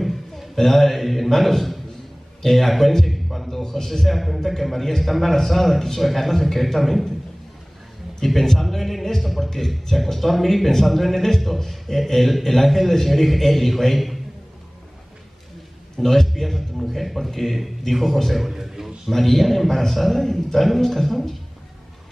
¿verdad? Eh, hermanos, eh, acuérdense José se da cuenta que María está embarazada, quiso dejarla secretamente. Y pensando él en esto, porque se acostó a dormir y pensando en él esto, eh, el, ángel del Señor dijo, él dijo, no despidas a tu mujer, porque dijo José, María embarazada y todavía no nos casamos.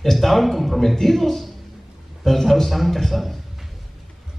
Estaban comprometidos, pero todavía estaban casados.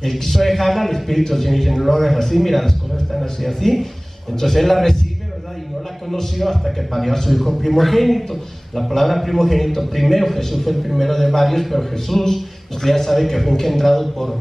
Él quiso dejarla, el Espíritu Señor dice, no lo hagas así, mira, las cosas están así, así. Entonces él la recibe, ¿verdad? Y no la conoció hasta que parió a su hijo primogénito. La palabra primogénito, primero, Jesús fue el primero de varios, pero Jesús, usted ya sabe que fue engendrado por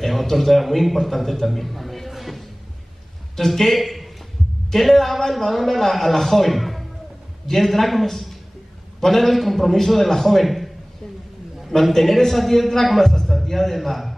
eh, otros, era muy importante también. Entonces, ¿qué, qué le daba el varón a la, a la joven? Diez dracmas. ¿Cuál era el compromiso de la joven? Mantener esas diez dracmas hasta el día de la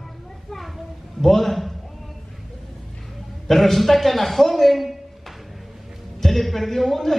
boda. Pero resulta que a la joven se le perdió una.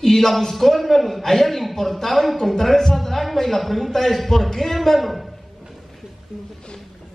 Y la buscó, hermano. A ella le importaba encontrar esa dragma y la pregunta es, ¿por qué, hermano?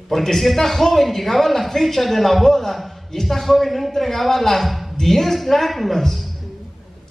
Porque si esta joven llegaba a la fecha de la boda y esta joven no entregaba las 10 dracmas,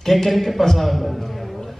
¿qué creen que pasaba, hermano?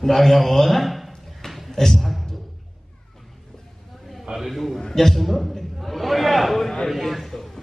¿No había boda? Exacto. Aleluya. ¿Ya su nombre?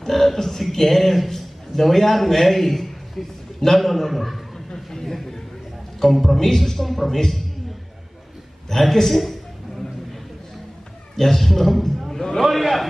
No, pues si quieres, le voy a dar nueve No, no, no, no. Compromiso es compromiso. ¿Verdad que sí? Ya su nombre. ¡Gloria!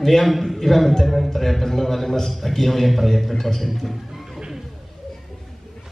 iba a meterme en tarea, pero no vale más. Aquí no voy a para allá, precaución.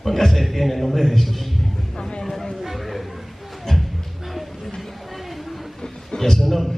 Póngase de pie en el nombre de Jesús. Y a su nombre.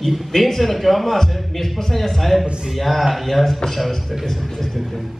Y fíjense lo que vamos a hacer. Mi esposa ya sabe porque ya, ya ha escuchado este, este, este tema.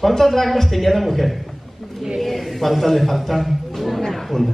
¿Cuántas dragmas tenía la mujer? ¿Cuántas le faltan? Una. Una.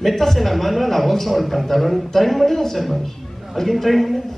Métase la mano a la bolsa o al pantalón. ¿Traen monedas, hermanos? ¿Alguien trae monedas?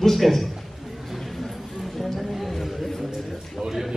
Búsquense.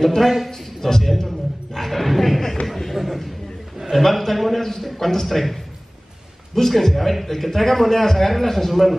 ¿No trae? 200, hermano. hermano, ¿trae monedas usted? ¿Cuántas trae? Búsquense, a ver, el que traiga monedas, agárrenlas en su mano.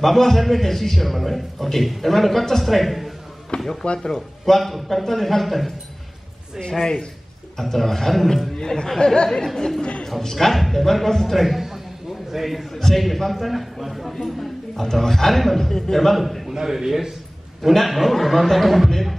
Vamos a hacer un ejercicio, hermano, ¿eh? Ok, hermano, ¿cuántas trae? Yo cuatro. Cuatro, ¿cuántas le faltan? Seis. A trabajar, hermano. A buscar, hermano, ¿cuántas trae? Seis. ¿Seis le faltan? A trabajar, hermano. Hermano. Una de diez. Una, no, hermano está completo.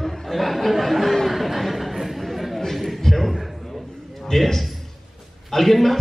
¿Diez? ¿Alguien más?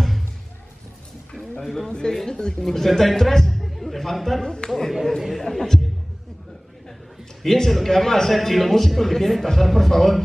¿Usted está en tres? ¿Le faltan? Fíjense lo que vamos a hacer. Si los músicos le quieren pasar, por favor.